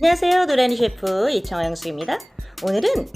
안녕하세요 노래니 셰프 이청영수입니다. 오늘은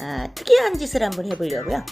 아, 특이한 짓을 한번 해보려고요.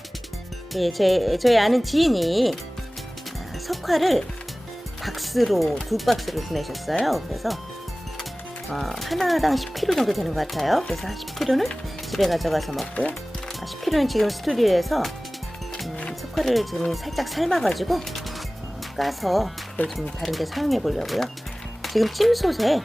예, 제, 저희 아는 지인이 아, 석화를 박스로 두 박스를 보내셨어요. 그래서 어, 하나당 10kg 정도 되는 것 같아요. 그래서 한 10kg는 집에 가져가서 먹고요. 아, 10kg는 지금 스튜디오에서 음, 석화를 지금 살짝 삶아가지고 어, 까서 그걸 좀 다른 데 사용해 보려고요. 지금 찜솥에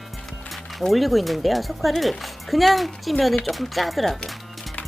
올리고 있는데요. 석화를 그냥 찌면은 조금 짜더라고요.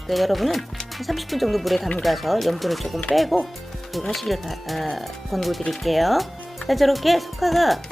그러니까 여러분은 한 30분 정도 물에 담가서 염분을 조금 빼고 그리고 하시길 바, 아, 권고드릴게요. 자, 저렇게 석화가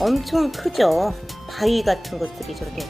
엄청 크죠. 바위 같은 것들이 저렇게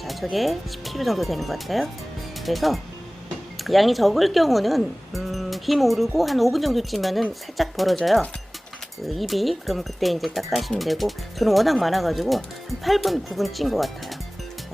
자, 저게 10kg 정도 되는 것 같아요. 그래서 양이 적을 경우는 음, 김 오르고 한 5분 정도 찌면은 살짝 벌어져요. 그 입이 그러면 그때 이제 딱 까시면 되고 저는 워낙 많아가지고 한 8분 9분 찐 것 같아요.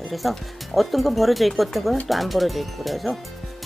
그래서 어떤 건 벌어져 있고 어떤 건 또 안 벌어져 있고 그래서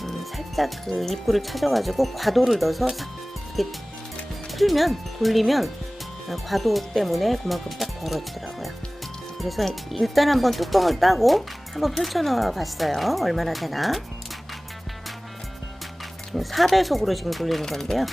음, 살짝 그 입구를 찾아가지고 과도를 넣어서 싹 이렇게 틀면 돌리면 어, 과도 때문에 그만큼 딱 벌어지더라고요. 그래서 일단 한번 뚜껑을 따고 한번 펼쳐 놓아 봤어요. 얼마나 되나. 4배속으로 지금 돌리는 건데요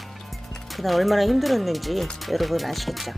그날 얼마나 힘들었는지 여러분 아시겠죠?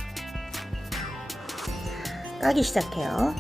까기 시작해요.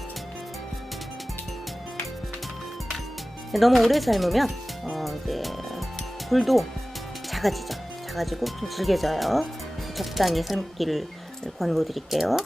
너무 오래 삶으면 어 이제 불도 작아지죠. 작아지고 좀 질겨져요. 적당히 삶기를 권고드릴게요.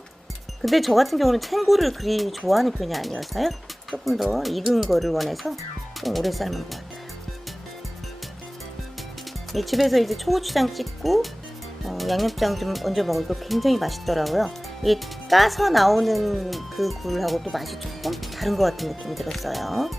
근데 저 같은 경우는 생굴을 그리 좋아하는 편이 아니어서요. 조금 더 익은 거를 원해서 좀 오래 삶은 것 같아요. 이 집에서 이제 초고추장 찍고 어, 양념장 좀 얹어 먹으니까 굉장히 맛있더라고요. 이게 까서 나오는 그 굴하고 또 맛이 조금 다른 것 같은 느낌이 들었어요.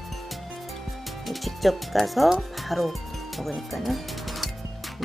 직접 까서 바로 먹으니까요.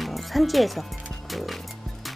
뭐 산지에서 그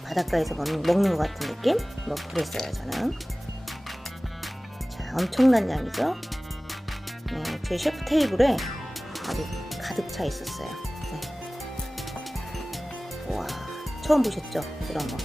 바닷가에서 먹는, 먹는 것 같은 느낌? 뭐 그랬어요 저는. 자 엄청난 양이죠. 네, 제 셰프 테이블에 아주 가득 차 있었어요. 처음 보셨죠? 이런 거.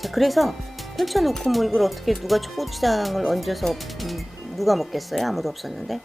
자, 그래서 펼쳐놓고 뭐 이걸 어떻게 누가 초고추장을 얹어서 음, 누가 먹겠어요? 아무도 없었는데.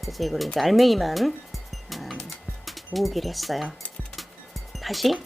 그래서 이걸 이제 알맹이만 음, 모으기를 했어요. 다시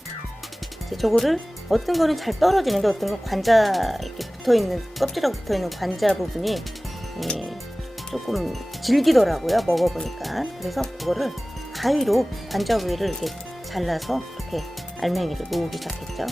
이제 저거를 어떤 거는 잘 떨어지는데 어떤 건 관자 이렇게 붙어 있는 껍질하고 붙어 있는 관자 부분이 예, 조금 질기더라고요. 먹어보니까. 그래서 그거를 가위로 관자 부위를 이렇게 잘라서 이렇게 알맹이를 모으기 시작했죠.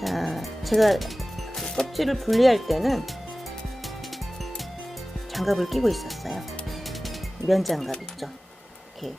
자, 제가 그 껍질을 분리할 때는 장갑을 끼고 있었어요. 면장갑 있죠. 이렇게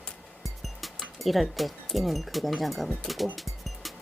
일할 때 끼는 그 면장갑을 끼고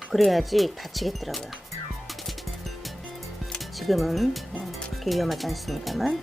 그래야지 다치겠더라고요. 지금은 뭐 그렇게 위험하지 않습니다만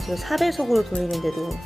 지금 4배속으로 돌리는데도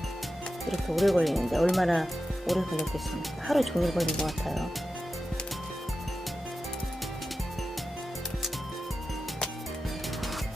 이렇게 오래 걸리는데 얼마나 오래 걸렸겠습니까? 하루 종일 걸린 것 같아요.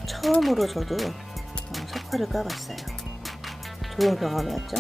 처음으로 저도 어, 석화를 까봤어요. 좋은 경험이었죠.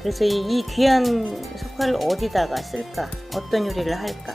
그래서 이, 이 귀한 석화를 어디다가 쓸까? 어떤 요리를 할까?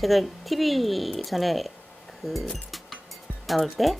제가 TV 전에 그 나올 때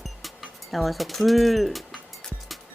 나와서 굴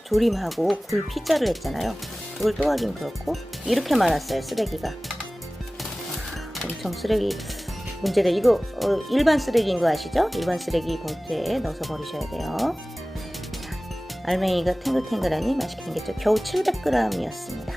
조림하고 굴 피자를 했잖아요. 또 하긴 그렇고 이렇게 많았어요 쓰레기가. 와, 엄청 쓰레기 문제다. 이거 어, 일반 쓰레기인 거 아시죠? 일반 쓰레기 봉투에 넣어서 버리셔야 돼요. 자, 알맹이가 탱글탱글하니 맛있게 생겼죠. 겨우 700g이었습니다.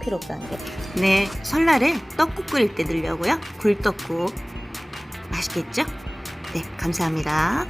10kg. 네, 설날에 떡국 끓일 때 넣으려고요. 굴떡국 맛있겠죠? 네, 감사합니다.